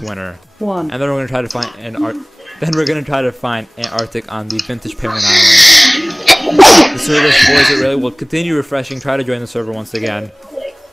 winner. One. And then we're gonna try to find an art. Then we're gonna try to find Aunt Arctic on the Vintage Penguin Island. The server is it really? We'll continue refreshing. Try to join the server once again.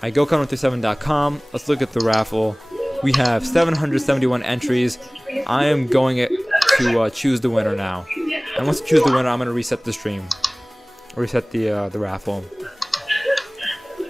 I go GoCon137.com. Let's look at the raffle. We have 771 entries. I am going it to uh, choose the winner now. And once I choose the winner, I'm gonna reset the stream. Reset the uh, the raffle.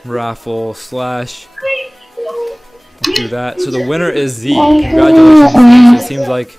Raffle slash. Do that. So the winner is Z. Congratulations. It seems like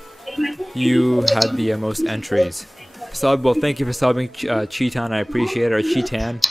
you had the uh, most entries. Sub, well, thank you for subbing, uh, Cheetan. I appreciate it, or Cheetan.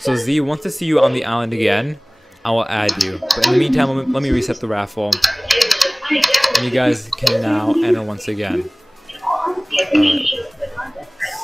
So Z, want to see you on the island again? I will add you. But in the meantime, let me, let me reset the raffle. And you guys can now enter once again.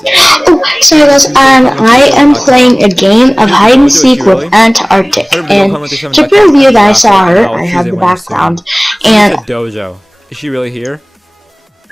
Oh, sorry guys, um, I am playing a game of hide and seek with Aunt Arctic, and to prove you that I saw her, I have the background, and Dojo. Is she really here?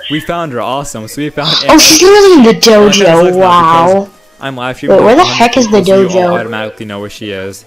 We found her. Awesome. So we found. oh, she's literally in the dojo. Wow. I'm live streaming. Wait, where the heck is the dojo? you all automatically know where she is.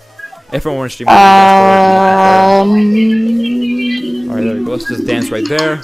If I weren't streaming, Um. Alright, there we go. Let's just dance right there.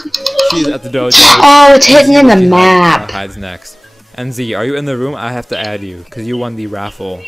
She's at the dojo. Oh, it's hidden in the map. hides next. And Z, are you in the room? I have to add you because you won the raffle.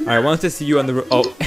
Alright, I wanted to see you on the room. Oh,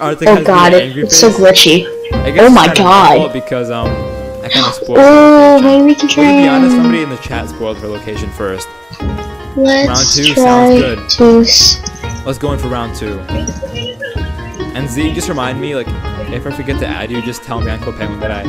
Oh god, it, it's so glitchy. I guess oh my God. Because um, I kind of spoiled. Oh, maybe we can location. Well, to be honest, somebody in the chat spoiled her location first. Let's Round two sounds good. to. Let's go in for round two. And Z, just remind me, like, if I forget to add you, just tell me on Penguin that I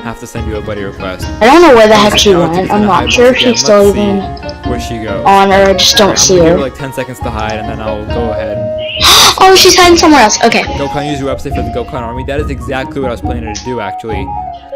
have to send you a buddy request. I don't know where the heck she went. I'm not sure if she's still even where she goes. on, or I just don't see her like 10 seconds to hide, and then I'll go ahead. Oh, she's hiding somewhere else. Okay. Use your website for the GoCon Army. That is exactly what I was planning to do, actually.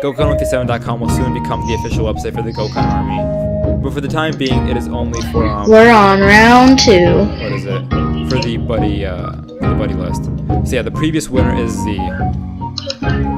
GoCon137.com will soon become the official website for the GoCon Army. But for the time being, it is only for um, We're on round two. what is it? For the buddy, uh, the buddy list. So yeah, the previous winner is Z.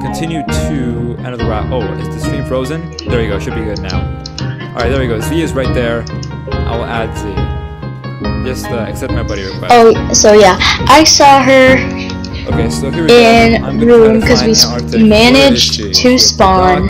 Continue to enter the route. Oh, is the stream frozen? There you go. Should be good now. All right, there we go. Z is right there. I will add Z. Just uh, accept my buddy request. Oh, so yeah, I saw her Okay, so here we in try room because we s- Aunt Arctic. Where is managed to spawn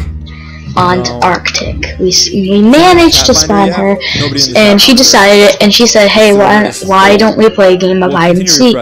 on No. Arctic. We we managed to spawn her, yet? Nobody in the and she decided it, and she said, "Hey, why why don't we play a game of hide and seek?"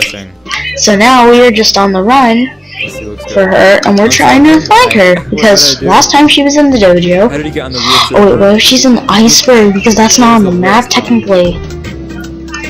So now we are just on the run for her, and we're trying to find her because last time she was in the How dojo. did he get on the real Oh wait, well, she's in the iceberg because that's not on the map technically.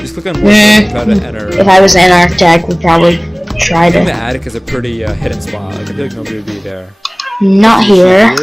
Just click on one Nah. and try to enter. If I was in Arctic, we'd probably try think the attic is a pretty uh, hidden spot. Like, I feel like nobody would be there. Not here.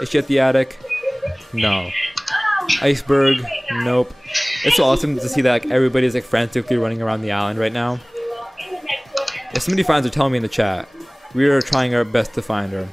Is she at the attic? No. Iceberg? Nope. It's so awesome to see that like everybody's like frantically running around the island right now. If somebody finds her, tell me in the chat. We are trying our best to find her.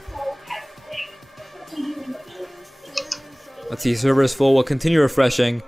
Let's see, server is full. We'll continue refreshing.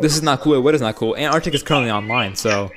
This is not cool. What is not cool? Aunt Arctic is currently online, so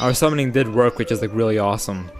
our summoning did work, which is like really awesome.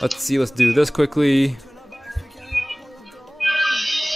Let's see, let's do this quickly.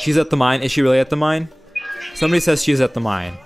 She's at the mine. Is she really at the mine? Somebody says she's at the mine.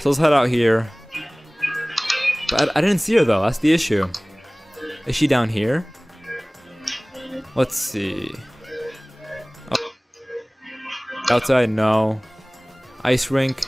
So let's head out here. I, I didn't see her though, that's the issue. Is she down here? Let's see. Oh. Outside, no. Ice rink.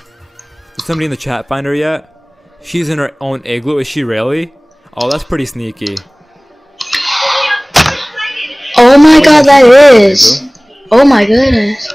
Did somebody in the chat find her yet? She's in her own igloo, is she really? Oh, that's pretty sneaky. Oh my god, that is. Oh my goodness.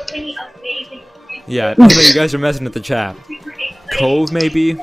Yeah, I know you guys are messing with the chat. Cove, maybe?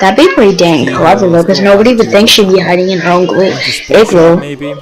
That'd be pretty dang clever though, because nobody would think she'd be hiding in her own glu- Spaceship, igloo. maybe?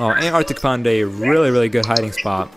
Oh, Aunt Arctic found a really, really good hiding spot.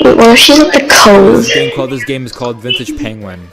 Wait, well, she's at the cove. This game called this game is called Vintage Penguin.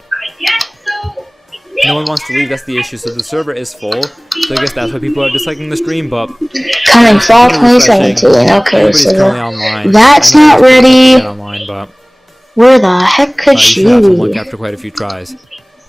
No one wants to leave, that's the issue. So the server is full. So I guess that's why people are disliking the stream, but Coming fall Really 2017. Okay, so online. that's not it's difficult to ready. Online, but where the heck uh, could you she should have some luck be? after quite a few tries.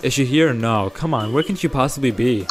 Is she here? No. Come on, where can she possibly be?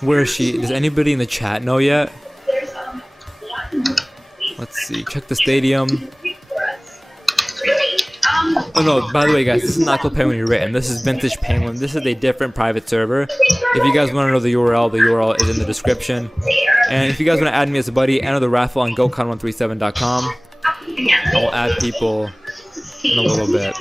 Where is she? Does anybody in the chat know yet? Let's see. Check the stadium. Oh no, by the way guys, this is not called Penguin Rewritten. This is Vintage Penguin. This is a different private server. If you guys want to know the URL, the URL is in the description. And if you guys want to add me as a buddy, enter the raffle on gocon137.com. I will add people in a little bit.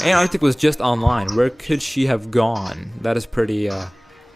Antarctic was just online. Where could she have gone? That is pretty, uh,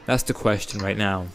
that's the question right now.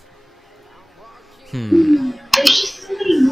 Hmm.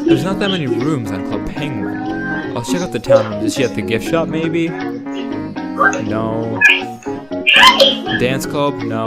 There's not that many rooms on Club Penguin. I'll check out the town room. Is she at the gift shop, maybe? No. Dance club? No.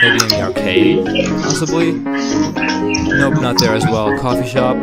Maybe in the arcade? Possibly? Nope, not there as well. Coffee shop?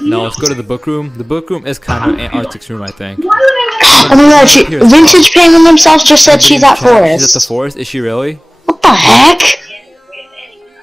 No, let's go to the book room. The book room is kind of Aunt Arctic's room, I think. Oh my god, she, Vintage Penguin themselves just said she's at Forest. She's at the Forest? Is she really? What the heck?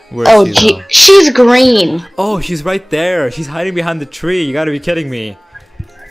Where oh, she, gee, she's green. Oh, she's right there. She's hiding behind the tree. You gotta be kidding me.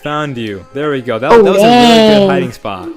Found you. There we go. That, oh, that was a really good hiding spot.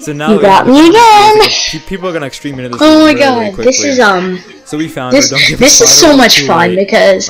So now you got me again. People are gonna extreme into this. Oh my really, god, really this is um. So we found this. this is so much fun because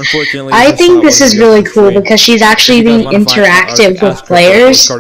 I think this is really cool because she's actually being interactive with players.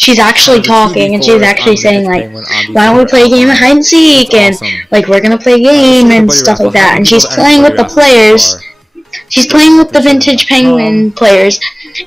She's actually talking and she's actually saying like, "Why don't we play a game of hide and seek?" and like we're gonna play a game and stuff like that. And she's playing with the players. She's playing with the vintage penguin players,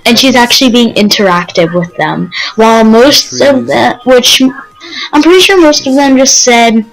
and she's actually being interactive with them. While most of them, which I'm pretty sure most of them just said,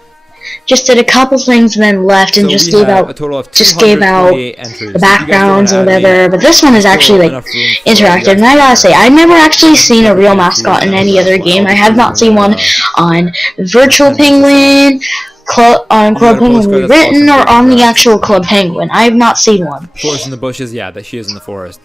just did a couple things and then left and so just gave out, just gave out the backgrounds or whatever. But this one is actually like interactive, and I gotta say, I've never actually seen a real mascot in any other game. I have not seen one on Virtual Penguin, Club on Club Penguin Rewritten, or on the actual Club Penguin. I have not seen one. Forest in the bushes, yeah, that she is in the forest.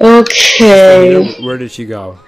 Okay. Where did she go?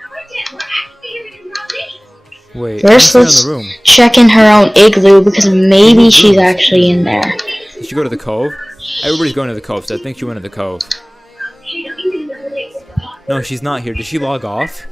Wait, first let's check in her own igloo because maybe she's actually in there. Did she go to the cove? Everybody's going to the cove, so I think she went to the cove. No, she's not here. Did she log off?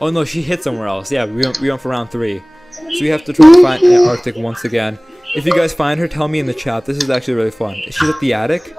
Oh no, she hit somewhere else. Yeah, we went, we went for round three. So we have to try to find mm-hmm. Aunt Arctic once again. If you guys find her, tell me in the chat. This is actually really fun. Is she at the attic?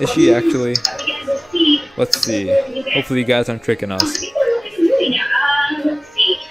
Is she actually? Let's see. Hopefully you guys aren't tricking us.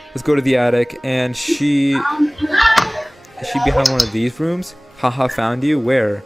Let's go to the attic, and she... Is she behind one of these rooms? Haha, found you? Where?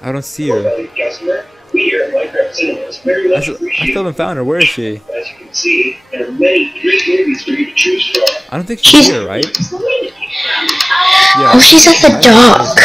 I don't see her. I still, I still haven't found her. Where is she? I don't think she's here, right? Yeah. Oh, she's at the dock.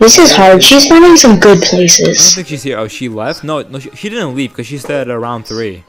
This is hard. She's finding some good places. I don't think she's here. Oh, she left? No, no, she, she didn't leave because she said around three.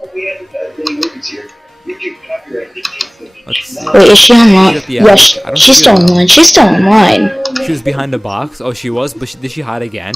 Wait, is she online? Yeah, she, she's still online. She's still online. She was behind the box. Oh, she was, but she, did she hide again?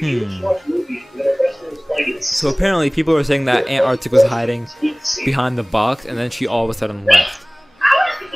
Hmm. So apparently, people are saying that Aunt Arctic was hiding behind the box, and then she all of a sudden left.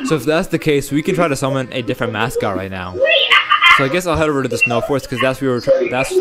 So if that's the case, we can try to summon a different mascot right now. So I guess I'll head over to the Snow Forest because that's we were that's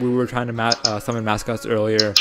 we were trying to ma uh, summon mascots earlier.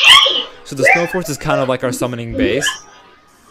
So the Snow Forest is kind of like our summoning base.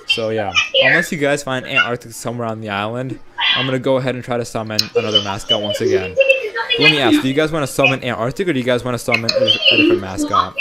So yeah, unless you guys find Aunt Arctic somewhere on the island, I'm gonna go ahead and try to summon another mascot once again. But let me ask, do you guys want to summon Aunt Arctic or do you guys want to summon a different mascot?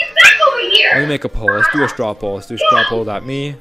Let me make a poll. Let's do a straw poll. Let's do a straw me.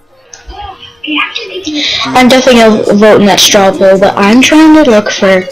I'm definitely voting that straw poll, but I'm trying to look for.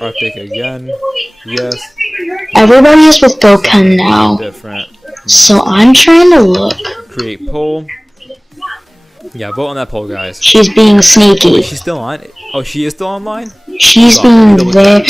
Arctic again. Yes. Everybody is with Gokun now. Different. So I'm trying to look. Create poll. Yeah, vote on that poll, guys. She's being sneaky. Wait, she's still on. Oh, she is still online. She's being there.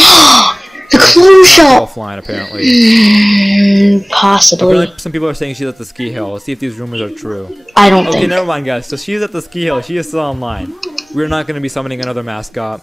the close shop. Offline, apparently. Mm, possibly. Like some people are saying she's at the ski hill. Let's see if these rumors are true. I don't okay, think. Okay, never mind, guys. So she's at the ski hill. She is still online. We're not going to be summoning another mascot.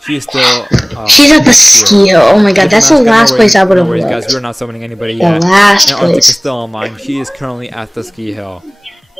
She is still. Uh, She's at the ski hill. Oh my god, that's the last place I would have no guys. We're not summoning anybody the yet. The last and place. is still online. She is currently at the ski hill.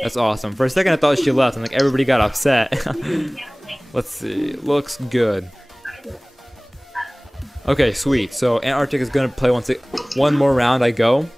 That's awesome. For a second, I thought she left, and like everybody got upset. Let's see. Looks good. Okay, sweet. So Aunt Arctic is gonna play once one more round. I go.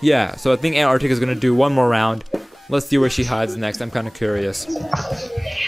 Yeah. So I think Aunt Arctic is gonna do one more round. Let's see where she hides next. I'm kind of curious.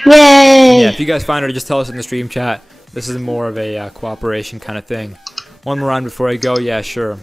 Yay! Yeah. If you guys find her, just tell us in the stream chat. This is more of a uh, cooperation kind of thing. One more round before I go. Yeah, sure.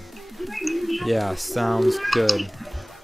Yeah, sounds good.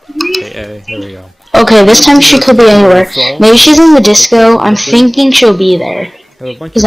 AA, there we go. Okay, this time she could be anywhere. Maybe she's in the disco. I'm thinking she'll be there. Because that's